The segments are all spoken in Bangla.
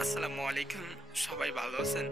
আসসালামু আলাইকুম, সবাই ভালো আছেন?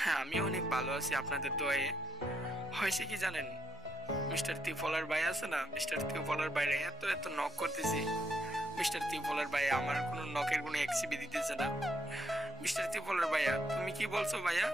হ্যাঁ আমি অনেক ভালো আছি, আপনাদের দোয়ায়ে। হয়েছে কি জানেন? মিস্টার ত্রিফলার ভাই আছে না? মিস্টার ত্রিফলার বাইরে এত এত নক করতেছি। মিস্টার ত্রিফলার ভাই আমার কোনো নকের কোনো এক্সিবি দিতেছে না। মিস্টার ত্রিফলার ভাইয়া, তুমি কি বলছো ভাইয়া?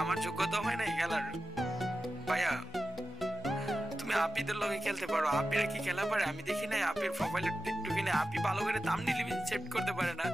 আমার যোগ্যতা হয় নাই খেলার ভাইয়া আপিদের লগে খেলতে পারো। আপিরা কি খেলা পারে? আমি দেখি নাই। আপির প্রোফাইলে ঢুকি না আপি ভালো করে দাম নিলে সেট করতে পারে না।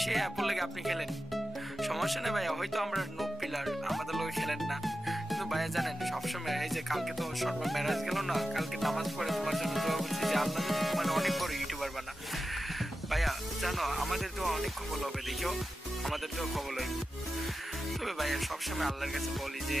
সে অ্যাপল লাগে আপনি খেলেন। সমস্যা নেই ভাইয়া, হয়তো আমরা নো পিলার আমাদের লগে খেলেন না। কিন্তু ভাইয়া জানেন, সবসময় এই যে কালকে তো সর্ব ম্যারাজ গেল না, কালকে নামাজ পড়ে তোমার জন্য দোয়া করছি যে আল্লাহ তোমার অনেক বড় ইউটিউবার বানা। ভাইয়া, জানো, আমাদের তো অনেক খবর হবে, দেখিও। আমাদের তো খবর হয় তবে ভাইয়া, সবসময় আল্লাহর কাছে বলি যে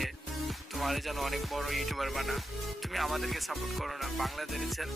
তোমার যেন অনেক বড় ইউটিউবার বানা। তুমি আমাদেরকে সাপোর্ট করো না। বাংলাদেশের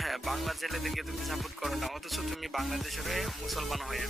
হ্যাঁ বাংলা ছেলেদেরকে তুমি সাপোর্ট করো না। অথচ তুমি বাংলাদেশের হয়ে মুসলমান হয়ে।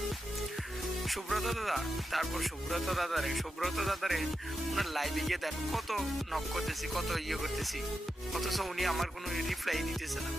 সুব্রত দাদা, তারপর সুব্রত দাদারে। সুব্রত দাদারে ওনার লাইভে গিয়ে দেন কত নক করতেছি, কত ইয়ে করতেছি। অথচ উনি আমার কোনো রিপ্লাই দিতেছে না।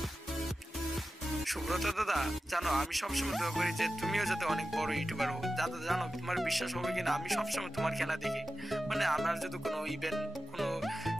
সুব্রত দাদা, জানো, আমি সবসময় দোয়া করি যে তুমিও যাতে অনেক বড় ইউটিউবার হো দাদা, জানো, তোমার বিশ্বাস হবে কিনা? আমি সবসময় তোমার খেলা দেখি। মানে আমার যদি কোনো ইভেন্ট কোনো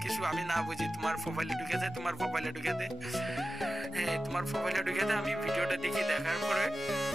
কিছু আমি না বুঝি, তোমার প্রোফাইলে ঢুকে যায়, তোমার প্রোফাইলে ঢুকে দেয়। হ্যাঁ তোমার প্রোফাইলে ঢুকে দেয়, আমি ভিডিওটা দেখি, দেখার পরে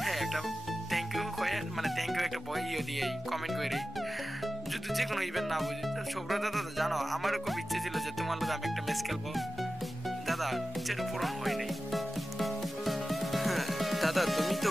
হ্যাঁ একটা থ্যাংক ইউ হয়ে মানে থ্যাংক ইউ একটা বই ইয়ে দিয়ে কমেন্ট করে। যদি যে কোনো ইভেন্ট না বুঝি সুব্রত দাদা, জানো, আমারও খুব ইচ্ছে ছিল যে তোমার লোক আমি একটা ম্যাচ খেলব। দাদা ইচ্ছেটা পূরণ হয় নাই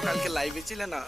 কালকে লাইভে ছিলে না?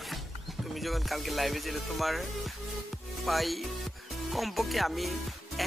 তুমি যখন কালকে লাইভে ছিলে, তোমার পাই কমপক্ষে আমি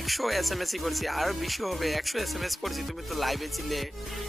একশো এস এম এসই করছি আরও বেশি হবে, একশো এস এম এস করছি। তুমি তো লাইভে ছিলে,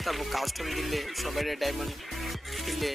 তারপর কাস্টম দিলে সবাই ডায়মন্ড দিলে।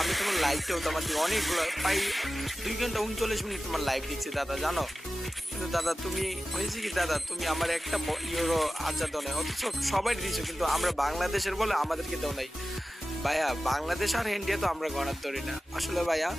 আমি তোমার লাইভটাও তোমার দিকে অনেকগুলো, প্রায় দুই ঘণ্টা উনচল্লিশ মিনিট তোমার লাইভ দিচ্ছি, দাদা, জানো? কিন্তু দাদা, তুমি, হয়েছে কি দাদা, তুমি আমার একটা ইউরো আজাদ দাও নাই অথচ সবাই দিয়েছ, কিন্তু আমরা বাংলাদেশের বলে আমাদেরকে দাও নাই। ভাইয়া বাংলাদেশ আর ইন্ডিয়া তো আমরা গণার ধরি না। আসলে ভাইয়া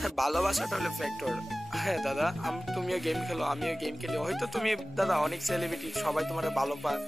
হ্যাঁ ভালোবাসাটা হলো ফ্যাক্টর হ্যাঁ দাদা আম- তুমিও গেম খেলো আমিও গেম খেলি। হয়তো তুমি দাদা অনেক সেলিব্রিটি সবাই তোমার ভালো পায়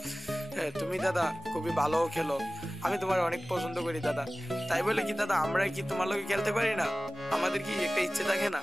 হ্যাঁ তুমি দাদা খুবই ভালোও খেলো। আমি তোমার অনেক পছন্দ করি দাদা। তাই বলে কি দাদা আমরা কি তোমার লোকে খেলতে পারি না? আমাদের কি একটা ইচ্ছে থাকে না?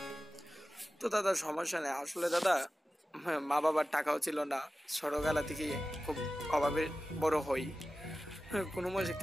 তো দাদা সমস্যা নেই। আসলে দাদা হ্যাঁ, মা বাবার টাকাও ছিল না। ছোটবেলা থেকে খুব অভাবে বড় হই। কোনো মাসে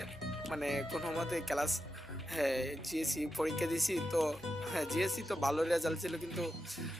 মানে কোনো মতে ক্লাস হ্যাঁ জিএসসি পরীক্ষা দিছি তো হ্যাঁ জিএসসি তো ভালো রেজাল্ট ছিল কিন্তু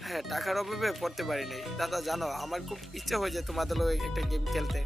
হ্যাঁ টাকার অভাবে পড়তে পারি নাই। দাদা, জানো, আমার খুব ইচ্ছা হয়ে যায় তোমাদের একটা গেম খেলতে।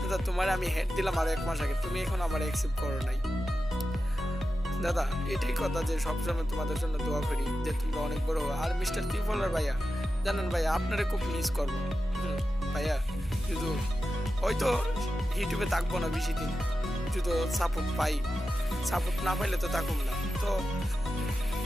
দাদা, তোমার আমি হেড দিলাম আরও এক মাস আগে, তুমি এখন আমার অ্যাকসেপ্ট করো নাই। দাদা, এটাই কথা যে সবসময় তোমাদের জন্য দোয়া করি যে তোমরা অনেক বড় আর মিস্টার ত্রিফলার ভাইয়া, জানেন ভাইয়া, আপনারা খুব মিস করব। ভাইয়া শুধু হয়তো ইউটিউবে থাকব না বেশি দিন। যদি সাপোর্ট পাই। সাপোর্ট না পাইলে তো থাকুম না। তো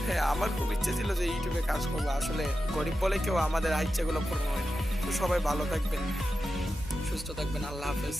হ্যাঁ আমার খুব ইচ্ছে ছিল যে ইউটিউবে কাজ করব। আসলে গরিব বলে কেউ আমাদের ইচ্ছেগুলো পূরণ হয় তো সবাই ভালো থাকবেন। সুস্থ থাকবেন। আল্লাহ হাফেজ।